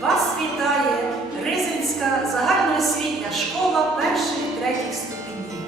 Вас вітає Ризинська загальноосвітня школа перших третіх ступенів.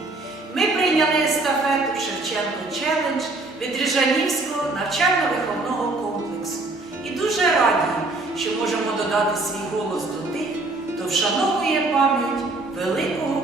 Ми прийняли естафету Шевченко Челендж від Рижанівського навчально-виховного комплексу. І дуже раді, що можемо додати свій голос до тих, хто вшановує пам'ять великого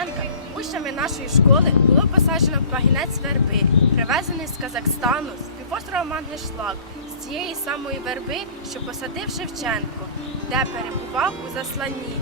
Шевченка учнями нашої школи було посаджено пагінець верби, привезений з Казахстану з півострова Мангешлак, з цієї самої верби, що посадив Шевченко, де перебував у засланні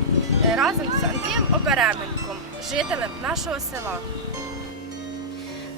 е, разом з Андрієм Обеременком, жителем нашого села.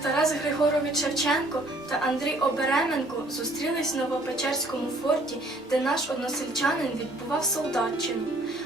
Тарас Григорович Шевченко та Андрій Обеременко зустрілись в Новопечерському форті, де наш односельчанин відбував солдатчину.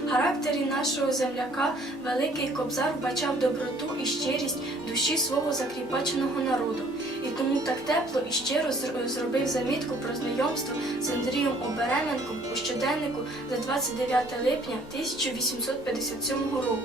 Характері нашого земляка Великий Кобзар вбачав доброту і щирість душі свого закріпаченого народу, і тому так тепло і щиро зр- зробив замітку про знайомство з Андрієм Обеременком у щоденнику за 29 липня 1857 року.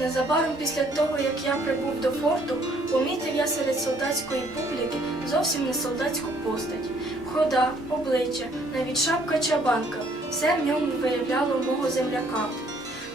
Незабаром після того, як я прибув до форту, помітив я серед солдатської публіки зовсім не солдатську постать. Хода, обличчя, навіть шапка чабанка все в ньому виявляло мого земляка.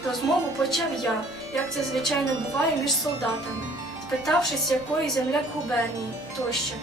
Розмову почав я, як це звичайно буває між солдатами, спитавшись, якої земляк губернії тощо.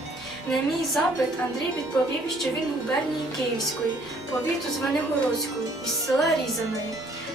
На мій запит Андрій відповів, що він губернії Київської, повіту Звенигородської, із села Різаної.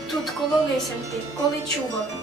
Тут коло Лисянки, коли чували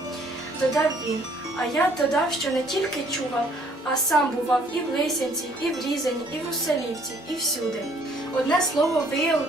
додав він. А я додав, що не тільки чував, а сам бував і в Лисянці, і в Різані, і в Русалівці, і всюди. Одне слово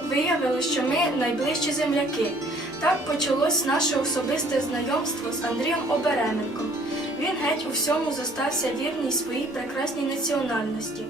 виявило, що ми найближчі земляки. Так почалось наше особисте знайомство з Андрієм Обеременком. Він геть у всьому зостався вірний своїй прекрасній національності.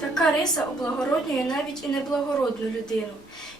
Така риса облагороднює навіть і неблагородну людину.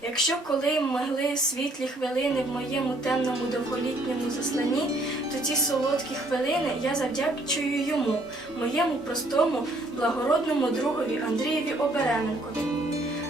Якщо коли могли світлі хвилини в моєму темному довголітньому засланні, то ці солодкі хвилини я завдячую йому, моєму простому, благородному другові Андрієві Обеременкові.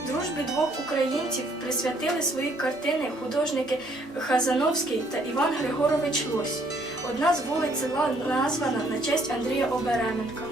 Дружбі двох українців присвятили свої картини художники Хазановський та Іван Григорович Лось. Одна з вулиць села названа на честь Андрія Обеременка.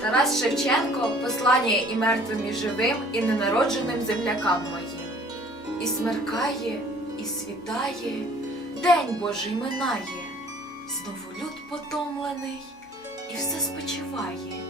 Тарас Шевченко послання і мертвим, і живим, і ненародженим землякам моїм. І смеркає, і світає, день Божий минає, знову люд потомлений, і все спочиває.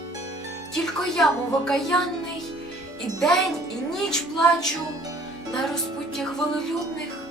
Тільки я, мов окаянний, і день, і ніч плачу на розпуттях велолюдних,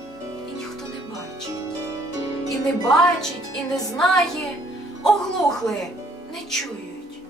І не бачить, і не знає, оглухли, не чують.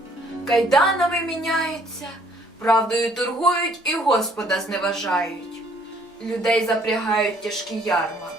Кайданами міняються, правдою торгують і Господа зневажають. Людей запрягають тяжкі ярма,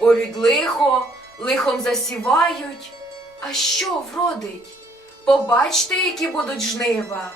орють лихо, лихом засівають. А що вродить? Побачте, які будуть жнива.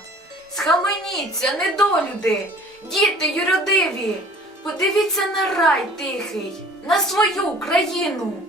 Схаменіться, недолюди, діти юродиві, подивіться на рай тихий, на свою країну.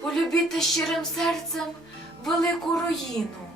Полюбіте щирим серцем велику руїну.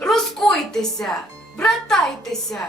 Розкуйтеся, братайтеся,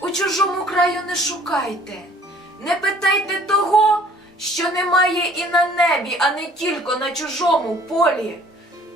у чужому краю не шукайте, не питайте того, що немає і на небі, а не тільки на чужому полі.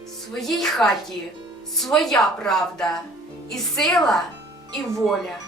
Своїй хаті своя правда, і сила, і воля.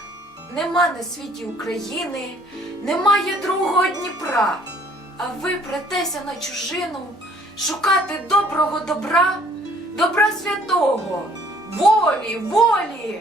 Нема на світі України, немає другого Дніпра, а ви претеся на чужину шукати доброго добра, добра святого, волі, волі,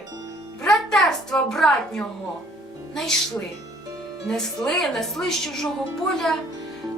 братерства братнього. Найшли, несли, несли з чужого поля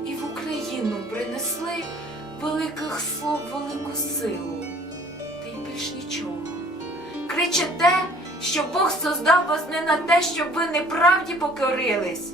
і в Україну принесли великих слов, велику силу, та й більш нічого. Кричите, що Бог создав вас не на те, щоб ви неправді покорились,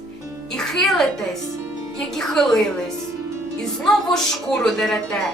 і хилитесь, як і хилились, і знову шкуру дерете,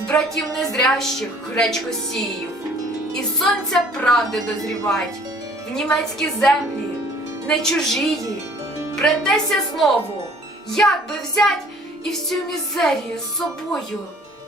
з братів незрящих гречко сіїв, і сонця правди дозрівать, в німецькі землі, не чужії, претеся знову, Як би взять і всю мізерію з собою,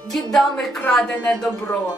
дідами крадене добро,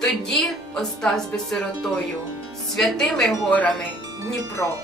тоді оставсь би сиротою, святими горами Дніпро.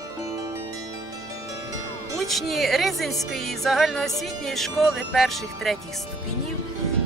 Учні Ризинської загальноосвітньої школи перших третіх ступенів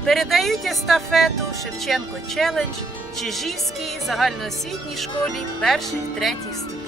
передають естафету Шевченко Челендж Чижівській загальноосвітній школі перших третіх ступенів.